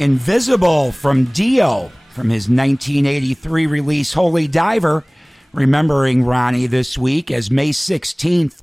Invisible from Dio from his 1983 release Holy Diver. Remembering Ronnie this week as May 16th,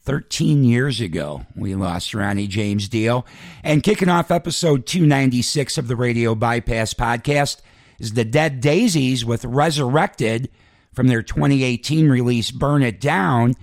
13 years ago, we lost Ronnie James Dio. And kicking off episode 296 of the Radio Bypass podcast is the Dead Daisies with Resurrected from their 2018 release Burn It Down.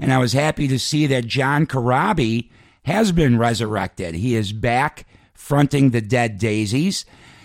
And I was happy to see that John Corabi has been resurrected. He is back fronting the Dead Daisies.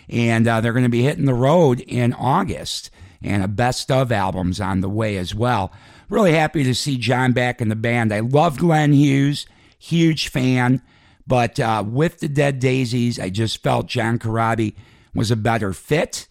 And uh, they're going to be hitting the road in August. And a best of album's on the way as well. Really happy to see John back in the band. I love Glenn Hughes, huge fan. But uh, with the Dead Daisies, I just felt John Corabi was a better fit.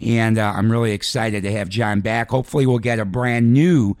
And uh, I'm really excited to have John back. Hopefully, we'll get a brand new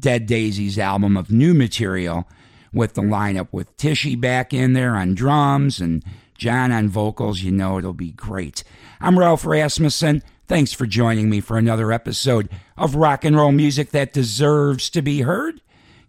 Dead Daisies album of new material with the lineup with Tichy back in there on drums and John on vocals. You know it'll be great. I'm Ralph Rasmussen. Thanks for joining me for another episode of rock and roll music that deserves to be heard.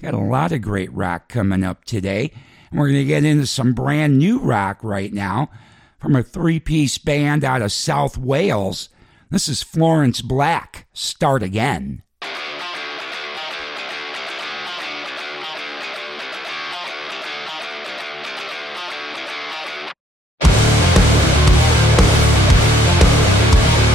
Got a lot of great rock coming up today. And we're going to get into some brand new rock right now from a three piece band out of South Wales. This is Florence Black. Start again.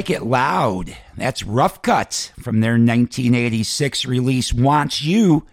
Like it loud. That's Rough Cutt from their 1986 release Wants You.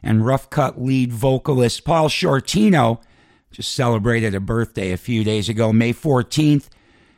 And Rough Cutt lead vocalist Paul Shortino just celebrated a birthday a few days ago, May 14th,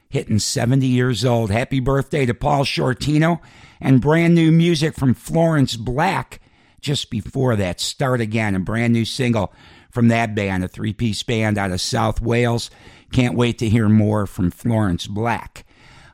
hitting 70 years old. Happy birthday to Paul Shortino. And brand new music from Florence Black just before that. Start Again, a brand new single from that band, a three piece band out of South Wales. Can't wait to hear more from Florence Black.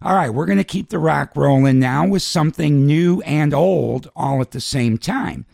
All right, we're going to keep the rock rolling now with something new and old all at the same time.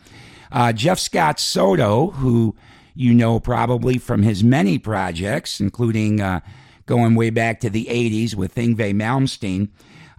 Uh, Jeff Scott Soto, who you know probably from his many projects, including uh, going way back to the 80s with Yngwie Malmsteen,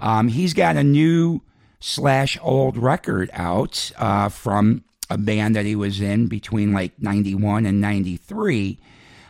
um, he's got a new slash old record out uh, from a band that he was in between like 91 and 93.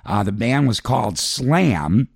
Uh, the band was called Slam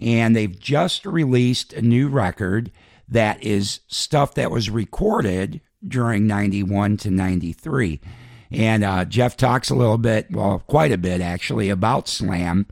and they've just released a new record that is stuff that was recorded during 91 to 93. And uh, Jeff talks a little bit, well, quite a bit actually, about Slam.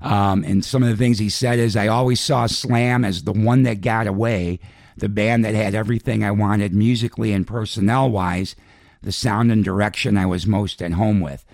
Um, and some of the things he said is, I always saw Slam as the one that got away, the band that had everything I wanted musically and personnel wise, the sound and direction I was most at home with.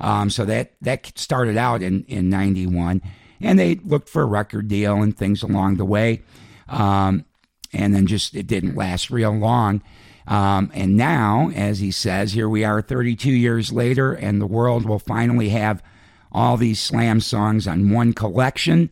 Um, so that, that started out in, in 91 and they looked for a record deal and things along the way. Um, and then just it didn't last real long. Um, and now, as he says, here we are 32 years later, and the world will finally have all these slam songs on one collection.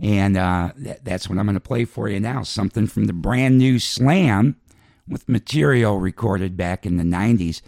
And uh, that's what I'm going to play for you now something from the brand new Slam with material recorded back in the 90s.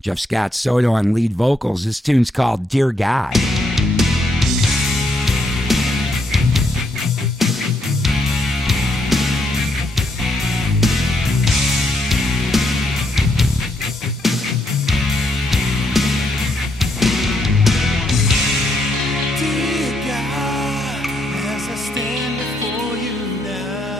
Jeff Scott Soto on lead vocals. This tune's called Dear God.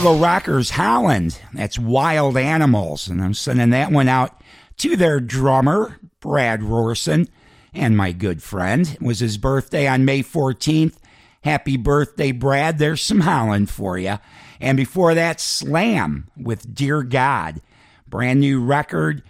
Chicago Rockers Holland. That's Wild Animals. And I'm sending that one out to their drummer, Brad Rorson, and my good friend. It was his birthday on May 14th. Happy birthday, Brad. There's some Holland for you. And before that, Slam with Dear God. Brand new record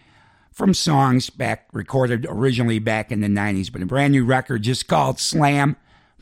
from songs back recorded originally back in the 90s, but a brand new record just called Slam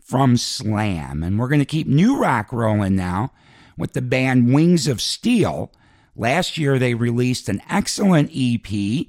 from Slam. And we're going to keep new rock rolling now with the band Wings of Steel. Last year, they released an excellent EP. I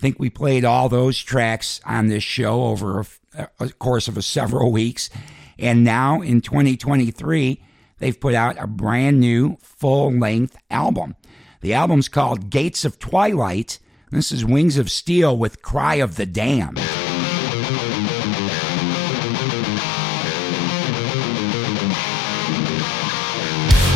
think we played all those tracks on this show over a, a course of a several weeks. And now in 2023, they've put out a brand new full length album. The album's called Gates of Twilight. This is Wings of Steel with Cry of the Damned.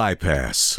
Bypass,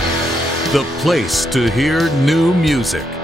the place to hear new music.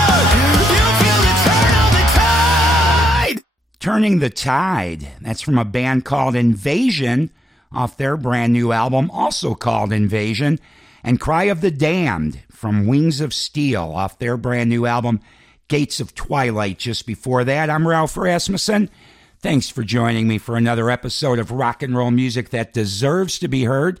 Turning the Tide. That's from a band called Invasion off their brand new album, also called Invasion. And Cry of the Damned from Wings of Steel off their brand new album, Gates of Twilight. Just before that, I'm Ralph Rasmussen. Thanks for joining me for another episode of rock and roll music that deserves to be heard.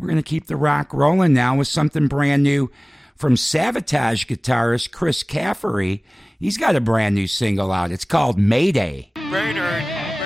We're going to keep the rock rolling now with something brand new from Savatage guitarist Chris Caffery. He's got a brand new single out. It's called Mayday. Raider.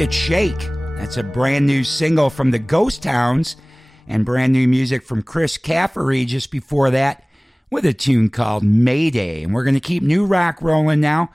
It Shake. That's a brand new single from the Ghost Hounds and brand new music from Chris Caffery just before that with a tune called Mayday. And we're going to keep new rock rolling now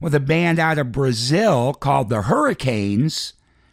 with a band out of Brazil called the Hurricanes.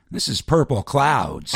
This is Purple Clouds.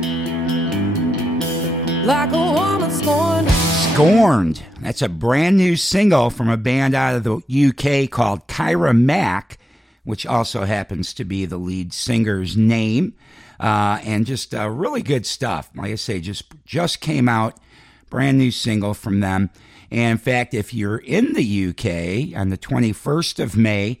That's a brand new single from a band out of the UK called Kira Mac, which also happens to be the lead singer's name. Uh, and just uh, really good stuff. Like I say, just just came out, brand new single from them. And in fact, if you're in the UK on the 21st of May,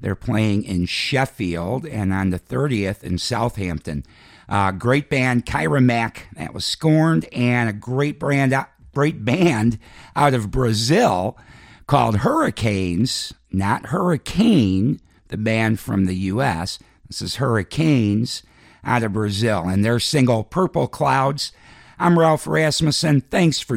they're playing in Sheffield, and on the 30th in Southampton. Uh, great band, Kira Mac, that was scorned, and a great brand, great band out of Brazil called Hurricanes, not Hurricane, the band from the U.S. This is Hurricanes out of Brazil, and their single Purple Clouds. I'm Ralph Rasmussen. Thanks for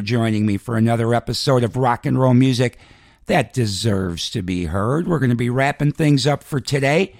joining me for another episode of Rock and Roll Music that deserves to be heard. We're going to be wrapping things up for today,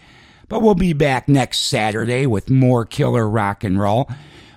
but we'll be back next Saturday with more killer rock and roll.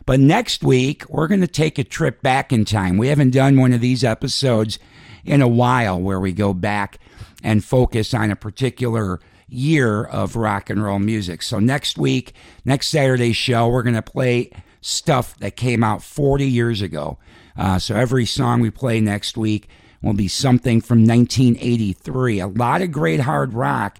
But next week, we're going to take a trip back in time. We haven't done one of these episodes in a while where we go back and focus on a particular year of rock and roll music. So next week, next Saturday's show, we're going to play stuff that came out 40 years ago. Uh, so every song we play next week will be something from 1983. A lot of great hard rock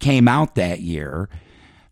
came out that year.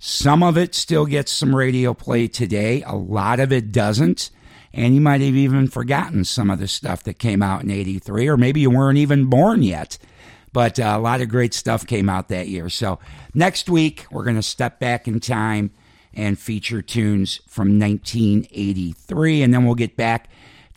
Some of it still gets some radio play today, a lot of it doesn't. And you might have even forgotten some of the stuff that came out in 83, or maybe you weren't even born yet. But uh, a lot of great stuff came out that year. So next week, we're going to step back in time and feature tunes from 1983. And then we'll get back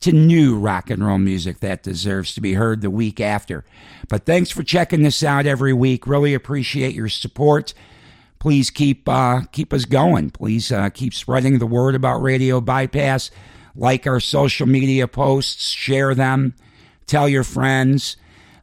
to new rock and roll music that deserves to be heard the week after. But thanks for checking this out every week. Really appreciate your support. Please keep uh, keep us going. Please uh, keep spreading the word about Radio Bypass. Like our social media posts, share them, tell your friends,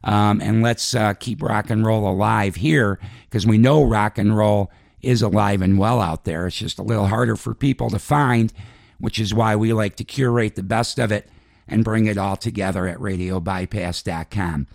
um, and let's uh, keep rock and roll alive here because we know rock and roll is alive and well out there. It's just a little harder for people to find, which is why we like to curate the best of it and bring it all together at radiobypass.com.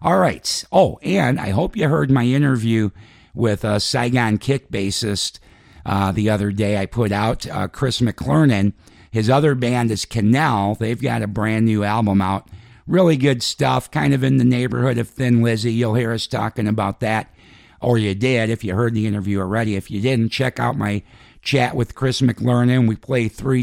All right. Oh, and I hope you heard my interview with a Saigon Kick bassist uh, the other day. I put out uh, Chris McLernon. His other band is Canal. They've got a brand new album out Really good stuff, kind of in the neighborhood of Thin Lizzy. You'll hear us talking about that, or you did if you heard the interview already. If you didn't, check out my chat with Chris McLernon. We play three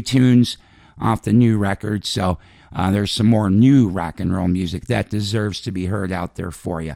tunes off the new record, so uh, there's some more new rock and roll music that deserves to be heard out there for you.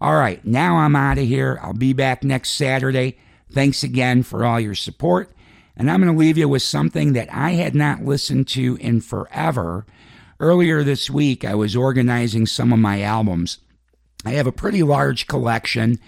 All right, now I'm out of here. I'll be back next Saturday. Thanks again for all your support. And I'm going to leave you with something that I had not listened to in forever. Earlier this week, I was organizing some of my albums. I have a pretty large collection,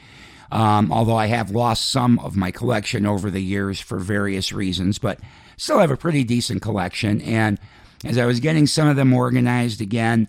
um, although I have lost some of my collection over the years for various reasons, but still have a pretty decent collection. And as I was getting some of them organized again,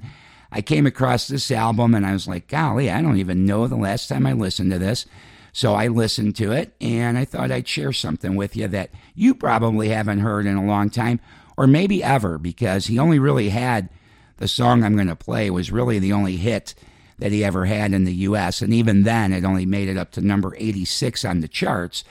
I came across this album and I was like, golly, I don't even know the last time I listened to this. So I listened to it and I thought I'd share something with you that you probably haven't heard in a long time or maybe ever because he only really had the song I'm going to play was really the only hit that he ever had in the US and even then it only made it up to number 86 on the charts.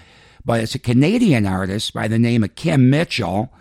But it's a Canadian artist by the name of Kim Mitchell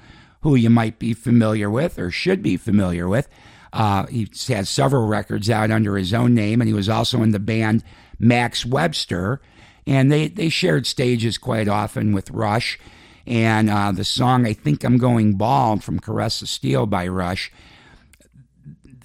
who you might be familiar with or should be familiar with. Uh, he has several records out under his own name, and he was also in the band Max Webster and they, they shared stages quite often with Rush. And uh, the song I Think I'm Going Bald from Caress of Steel by Rush,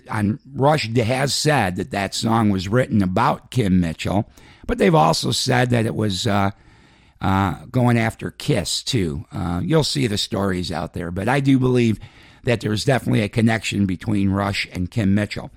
on Rush has said that that song was written about Kim Mitchell, but they've also said that it was uh, uh, going after Kiss too. Uh, you'll see the stories out there, but I do believe that there's definitely a connection between Rush and Kim Mitchell.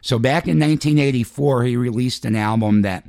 So back in 1984, he released an album that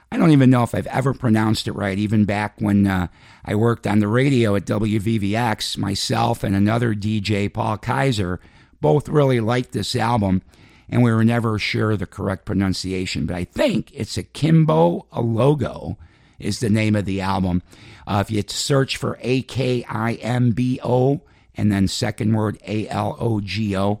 I don't even know if I've ever pronounced it right. Even back when uh, I worked on the radio at WVVX, myself and another DJ, Paul Kaiser, both really liked this album, and we were never sure the correct pronunciation. But I think it's Akimbo Alogo is the name of the album. Uh, if you search for A K I M B O and then second word A L O G O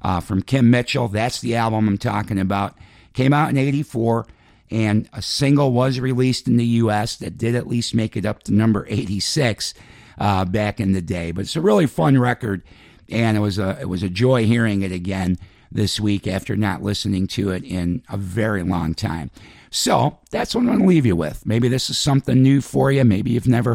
uh, from Kim Mitchell, that's the album I'm talking about. Came out in '84 and a single was released in the U.S. that did at least make it up to number 86 uh, back in the day. But it's a really fun record, and it was a it was a joy hearing it again this week after not listening to it in a very long time. So that's what I'm going to leave you with. Maybe this is something new for you. Maybe you've never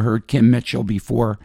heard Kim Mitchell before.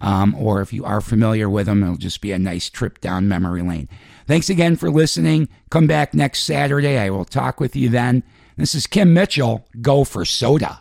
Um, or if you are familiar with them, it'll just be a nice trip down memory lane. Thanks again for listening. Come back next Saturday. I will talk with you then. This is Kim Mitchell. Go for soda.